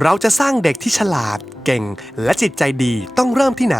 เราจะสร้างเด็กที่ฉลาด เก่ง และจิตใจดีต้องเริ่มที่ไหน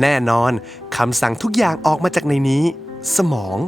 แน่นอนคำสั่งทุกอย่างออกมาจากในนี้ สมอง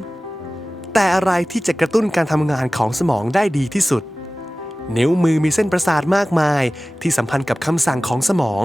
แต่อะไรที่จะกระตุ้นการทำงานของสมองได้ดีที่สุด นิ้วมือมีเส้นประสาทมากมาย ที่สัมพันธ์กับคำสั่งของสมอง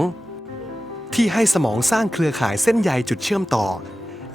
ที่ให้สมองสร้างเครือข่ายเส้นใยจุดเชื่อมต่อ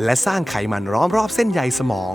และสร้างไขมันล้อมรอบเส้นใยสมอง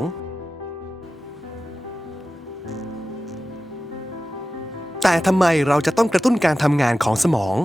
แต่ทำไมเราจะต้องกระตุ้นการทำงานของสมอง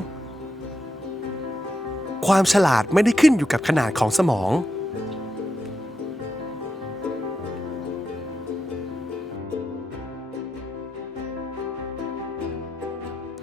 ความฉลาดไม่ได้ขึ้นอยู่กับขนาดของสมอง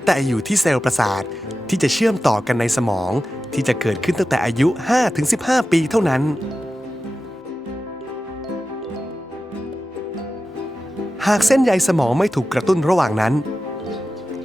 แต่อยู่ที่เซลล์ประสาทที่จะเชื่อมต่อกันในสมองที่จะเกิดขึ้นตั้งแต่อายุ 5-15 ปีเท่านั้น หากเส้นใยสมองไม่ถูกกระตุ้นระหว่างนั้น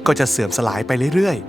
ก็จะเสื่อมสลายไปเรื่อยๆ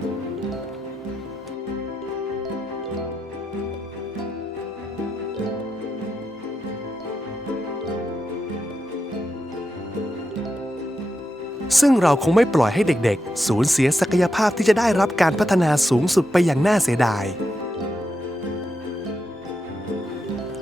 ซึ่งเราคงไม่ปล่อยให้เด็กๆ สูญเสียศักยภาพที่จะได้รับการพัฒนาสูงสุดไปอย่างน่าเสียดาย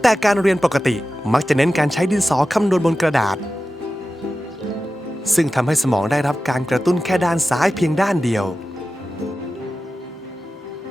แต่การเรียนปกติมักจะเน้นการใช้ดินสอคำนวณบนกระดาษ ซึ่งทำให้สมองได้รับการกระตุ้นแค่ด้านซ้ายเพียงด้านเดียว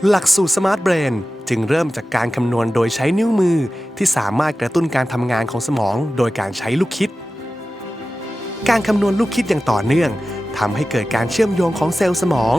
หลักสูตรสมาร์ทเบรนจึงเริ่มจากการคำนวณโดยใช้นิ้วมือที่สามารถกระตุ้นการทำงานของสมองโดยการใช้ลูกคิด การคำนวณลูกคิดอย่างต่อเนื่องทำให้เกิดการเชื่อมโยงของเซลล์สมอง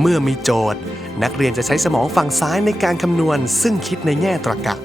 เมื่อมีโจทย์ นักเรียนจะใช้สมองฝั่งซ้ายในการคำนวณ ซึ่งคิดในแง่ตรรกะ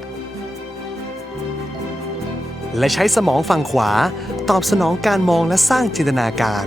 และใช้สมองฝั่งขวา ตอบสนองการมองและสร้างจินตนาการ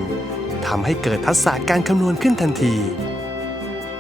ทำให้เกิดทักษะการคำนวณขึ้นทันที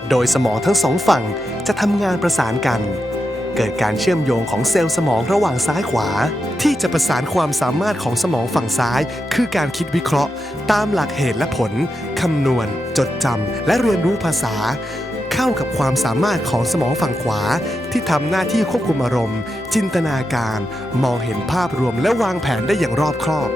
โดยสมองทั้งสองฝั่งจะทำงานประสานกัน เกิดการเชื่อมโยงของเซลล์สมองระหว่างซ้ายขวา ที่จะประสานความสามารถของสมองฝั่งซ้าย คือการคิดวิเคราะห์ ตามหลักเหตุและผลคำนวณ จดจำและเรียนรู้ภาษา เข้ากับความสามารถของสมองฝั่งขวา ที่ทำหน้าที่ควบคุมอารมณ์ จินตนาการ มองเห็นภาพรวมและวางแผนได้อย่างรอบคอบ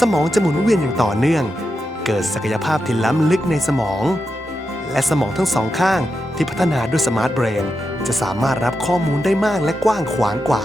สมองจะหมุนเวียนอย่างต่อเนื่อง เกิดศักยภาพที่ล้ำลึกในสมอง และสมองทั้งสองข้างที่พัฒนาด้วยสมาร์ทเบรนจะสามารถรับข้อมูลได้มากและกว้างขวางกว่า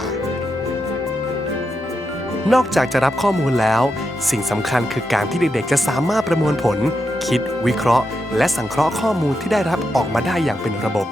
นอกจากจะรับข้อมูลแล้ว สิ่งสำคัญคือการที่เด็กๆ จะสามารถประมวลผล คิด วิเคราะห์ และสังเคราะห์ข้อมูลที่ได้รับออกมาได้อย่างเป็นระบบ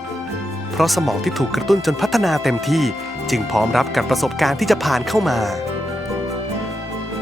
เพราะสมองที่ถูกกระตุ้นจนพัฒนาเต็มที่ จึงพร้อมรับกับประสบการณ์ที่จะผ่านเข้ามา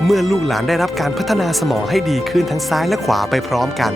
เมื่อลูกหลานได้รับการพัฒนาสมองให้ดีขึ้นทั้งซ้ายและขวาไปพร้อมกัน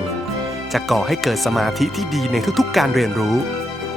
จะก่อให้เกิดสมาธิที่ดีในทุกๆ การเรียนรู้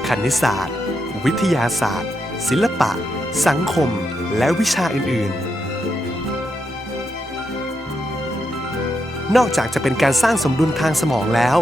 คณิตศาสตร์ วิทยาศาสตร์ ศิลปะ สังคม และวิชาอื่นๆ นอกจากจะเป็นการสร้างสมดุลทางสมองแล้ว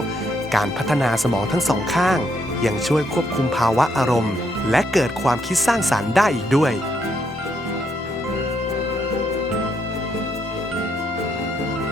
การพัฒนาสมองทั้งสองข้าง ยังช่วยควบคุมภาวะอารมณ์ และเกิดความคิดสร้างสารรค์ได้อีกด้วย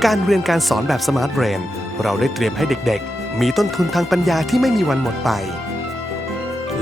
การเรียนการสอนแบบสมาร์ทเรนเราได้เตรียมให้เด็กๆ มีต้นทุนทางปัญญาที่ไม่มีวันหมดไป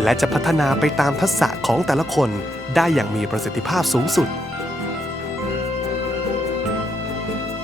และจะพัฒนาไปตามทักษะของแต่ละคนได้อย่างมีประสิทธิภาพสูงสุด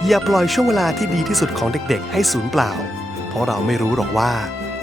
อย่าปล่อยช่วงเวลาที่ดีที่สุดของเด็กๆ ให้สูญเปล่า เพราะเราไม่รู้หรอกว่า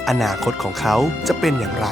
อนาคตของเขาจะเป็นอย่างไร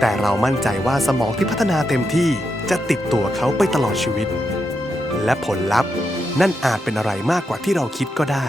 แต่เรามั่นใจว่าสมองที่พัฒนาเต็มที่จะติดตัวเขาไปตลอดชีวิต และผลลัพธ์ นั่นอาจเป็นอะไรมากกว่าที่เราคิดก็ได้